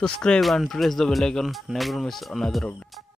subscribe and press the bell icon. Never miss another update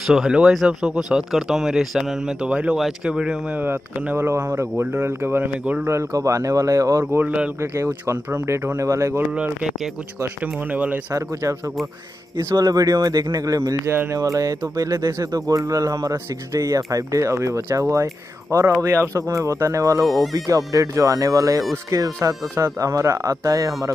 so hello भाई सब सबको स्वागत करता हूँ मेरे इस चैनल में। तो भाई लोग, आज के वीडियो में बात करने वाला हूँ हमारा गोल्ड रॉयल के बारे में। गोल्ड रॉयल कब आने वाला है और गोल्ड रॉयल का क्या कुछ कंफर्म डेट होने वाला है? गोल्ड रॉयल का क्या कुछ कस्टम होने वाला है? सारा कुछ आप सबको इस वाले वीडियो में देखने के लिए मिल जाने वाला है। तो पहले देख सकते तो गोल्ड रॉयल हमारा सिक्स डे या फाइव डे अभी बचा हुआ है। और अभी आप सबको मैं बताने वाला हूँ ओबी के अपडेट जो आने वाला है, उसके साथ साथ हमारा आता है हमारा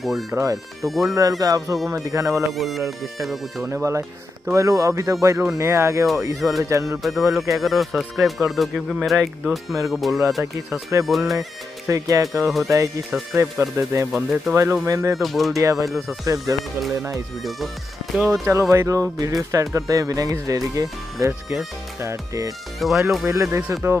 गोल्ड रॉयल तो गोल्ड रॉयल का आप सबको मैं दिखाने वाला गोल्ड रॉयल किस टाइप का कुछ होने वाला है। तो भाई लोग, अभी तक भाई लोग नए आ गए हो इस वाले चैनल पे तो भाई लोग क्या करो सब्सक्राइब कर दो, क्योंकि मेरा एक दोस्त मेरे को बोल रहा था कि सब्सक्राइब बोलने से क्या होता है कि सब्सक्राइब कर देते हैं बंदे। तो भाई लोग, मैंने तो बोल दिया, भाई लोग सब्सक्राइब ज़रूर कर लेना इस वीडियो को। तो चलो भाई लोग वीडियो स्टार्ट करते हैं बिना किसी देरी के। लेट्स गेट स्टार्टेड तो भाई लोग, पहले देख सकते हो,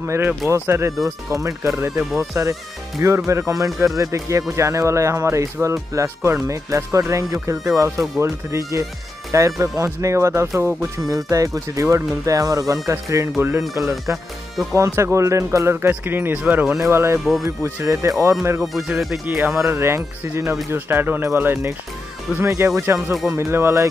मेरे बहुत सारे दोस्त कमेंट कर रहे थे, बहुत सारे व्यूअर मेरे कमेंट कर रहे थे कि कुछ आने वाला है हमारे इस बार क्लास में। क्लास रैंक जो खेलते हो आप सब गोल्ड थ्री के टायर पे पहुँचने के बाद आप सबको कुछ मिलता है, कुछ रिवॉर्ड मिलता है हमारा गन का स्क्रीन गोल्डन कलर का। तो कौन सा गोल्डन कलर का स्क्रीन इस बार होने वाला है, वो भी पूछ रहे थे और मेरे को पूछ रहे थे कि हमारा रैंक सीज़न अभी जो स्टार्ट होने वाला है नेक्स्ट उसमें क्या कुछ हम सबको मिलने वाला है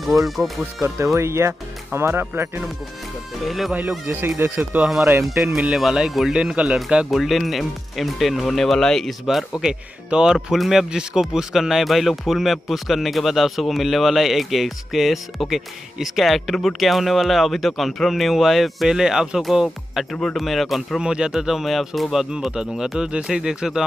गोल्ड को पुश करते हुए या हमारा प्लेटिनम को पुश करते हैं। पहले भाई लोग जैसे ही देख सकते हो, हमारा एम टेन मिलने वाला है गोल्डन कलर का गोल्डन एम टेन होने वाला है इस बार ओके तो और फुल मैप जिसको पुश करना है भाई लोग फुल मैप पुश करने के बाद आप सबको मिलने वाला है एक एक्सकेस ओके इसका एक्ट्रीब्यूट क्या होने वाला है, अभी तो कन्फर्म नहीं हुआ है। पहले आप सबको एट्रीब्यूट मेरा कंफर्म हो जाता तो मैं आप सबको बाद में बता दूँगा। तो जैसे ही देख सकते हो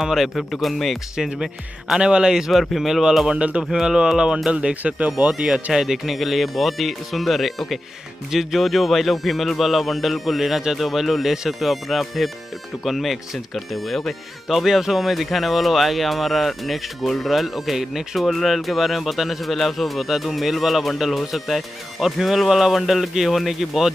हमारा एफ़ एफ़ में एक्सचेंज में आने वाला है, इस बार फीमेल वाला बंडल तो फीमेल वाला बंडल देख सकते हो, बहुत ही अच्छा है देखने के लिए, बहुत ही सुंदर है। ओके जो जो भाई लोग फीमेल वाला बंडल को लेना चाहते हो, भाई लोग ले सकते हो अपना फिर टुकन में एक्सचेंज करते हुए। ओके तो अभी आप सबको मैं दिखाने वाला हूँ, आगे हमारा next gold royal okay next gold royal के बारे में बताने से पहले आप सबको बता दूँ मेल वाला बंडल हो सकता है, और फीमेल वाला बंडल की होने की बहुत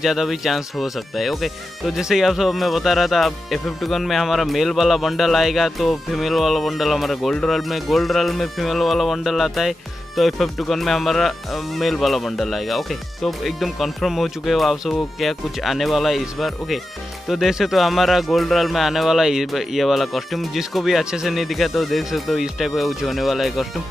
ज़्यादा भी चांस हो सकता है। ओके तो जैसे ही आप सब मैं बता रहा था एफ़ एफ़ टुकन में हमारा मेल वाला बंडल आएगा तो फीमेल वाला बंडल हमारा गोल्ड रॉयल में गोल्ड रॉयल में फीमेल वाला बंडल आता है तो एफ़ एफ़ टुकन में हमारा मेल वाला बंडल आएगा ओके तो एकदम कंफर्म हो चुके हो आप सबको क्या कुछ आने वाला है इस बार ओके तो देख सकते हो हमारा गोल्ड रॉयल में आने वाला ये वाला कॉस्ट्यूम जिसको भी अच्छे से नहीं दिखा तो देख सकते हो इस टाइप का कुछ होने वाला है कॉस्ट्यूम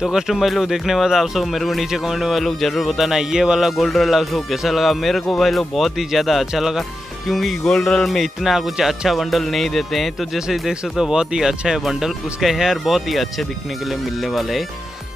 तो कस्टम भाई लोग, देखने बाद आप सब मेरे को नीचे कमेंट में भाई लोग ज़रूर बताना, ये वाला गोल्ड रॉयल आप सबको कैसा लगा? मेरे को भाई लोग बहुत ही ज़्यादा अच्छा लगा। क्योंकि गोल्ड रॉयल में इतना कुछ अच्छा बंडल नहीं देते हैं तो जैसे देख सकते हो, बहुत ही अच्छा है बंडल उसका हेयर बहुत ही अच्छे दिखने के लिए मिलने वाला है।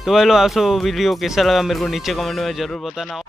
तो भाई लोग, आप सब वीडियो कैसा लगा मेरे को नीचे कमेंट में ज़रूर बताना।